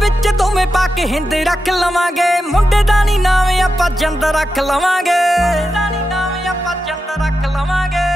ਵਿੱਚ ਦੋਵੇਂ ਪਾ ਕੇ ਹਿੰਦ ਰੱਖ ਲਵਾਂਗੇ। ਮੁੰਡੇ ਦਾ ਨਹੀਂ ਨਾਮ ਆਪਾਂ ਜੰਦ ਰੱਖ ਲਵਾਂਗੇ।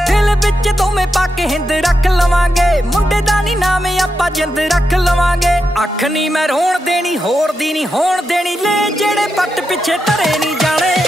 ਦਿਲ ਵਿੱਚ ਦੋਵੇਂ ਪਾ ਕੇ ਹਿੰਦ ਰੱਖ ਲਵਾਂਗੇ। ਮੁੰਡੇ ਦਾ ਨਹੀਂ ਨਾਮ ਆਪਾਂ ਜਿੰਦ ਰੱਖ ਲਵਾਂਗੇ। ਅੱਖ ਨਹੀਂ ਮੈਂ ਰੋਣ ਦੇਣੀ, ਹੋਰ ਦੀ ਨਹੀਂ ਹੋਣ ਦੇਣੀ। ਲੈ ਜਿਹੜੇ ਪੱਟ ਪਿੱਛੇ ਧਰੇ ਨਹੀਂ ਜਾਣੇ।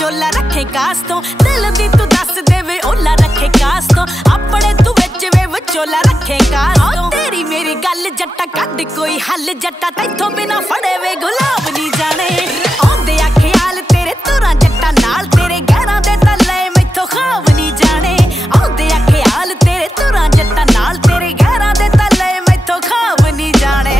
ਵਿੱਚ ਰੱਖੇ ਕਾਸ ਤੋਂ। ਦਿਲ ਦੀ ਤੂੰ ਦੱਸ ਦੇਵੇ, ਓਲਾ ਰੱਖੇ ਕਾਸ ਤੋਂ। ਆਪਣੇ ਤੂੰ ਵਿੱਚ ਵੇ ਵਿਚੋਲਾ ਰੱਖੇ ਕਾਸ ਤੋਂ। ਤੇਰੀ ਮੇਰੀ ਗੱਲ ਜੱਟਾ, ਕੱਢ ਕੋਈ ਹੱਲ ਜੱਟਾ। ਤੈਥੋਂ ਬਿਨਾ ਫੜੇ ਵੇ ਗੁਲਾਬ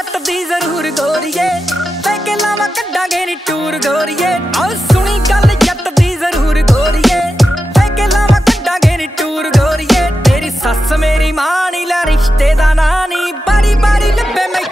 ਜੱਟ ਦੀ ਜ਼ਰੂਰ ਗੋਰੀਏ। ਤੇ ਕੇ ਲਾਵਾ ਕੱਢਾਂਗੇ ਨੀ ਟੂਰ ਗੋਰੀਏ। ਆ ਸੁਣੀ ਗੱਲ, ਜੱਟ ਦੀ ਜ਼ਰੂਰ ਗੋਰੀਏ। ਤੇ ਕੇ ਲਾਵਾ ਕੱਢਾਂਗੇ ਨੀ ਟੂਰ ਗੋਰੀਏ। ਤੇਰੀ ਸੱਸ ਮੇਰੀ ਮਾਂ ਨੀ, ਲੈ ਰਿਸ਼ਤੇ ਦਾ ਨਾਂ ਨੀ। ਬਾਰੀ ਬਾਰੀ ਲੱਭੇ ਮੈਂ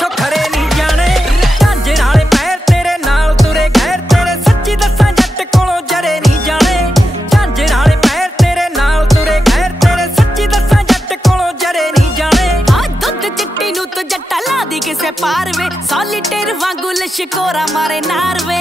ਪਾਰ ਵੇ ਸੋਲੀਟੇਰ ਵਾਂਗੂ ਲਸ਼ਕੋਰਾ ਮਾਰੇ ਨਾਰ ਵੇ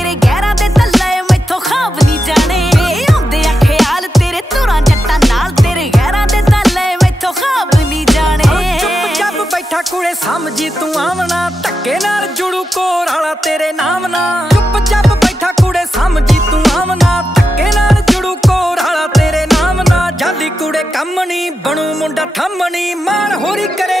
ਕੁੜੇ ਤੂੰ ਆਵਣਾ, ਧੱਕੇ ਨਾਲ ਜੁੜੂ ਕੋਰ ਵਾਲਾ ਤੇਰੇ ਨਾਮ ਨਾ ਚੁੱਪ ਚਾਪ ਬੈਠਾ ਕੁੜੇ ਸਮਝੀ ਤੂੰ ਆਵਣਾ, ਧੱਕੇ ਨਾਲ ਜੁੜੂ ਕੋਰ ਵਾਲਾ ਤੇਰੇ ਨਾਮ ਨਾ ਜਾਲੀ ਕੁੜੇ ਕੰਮ ਨਹੀਂ ਬਣੂ ਮੁੰਡਾ ਥੰਮਣੀ ਮਾਣ ਹੋਰੀ ਕਰੇ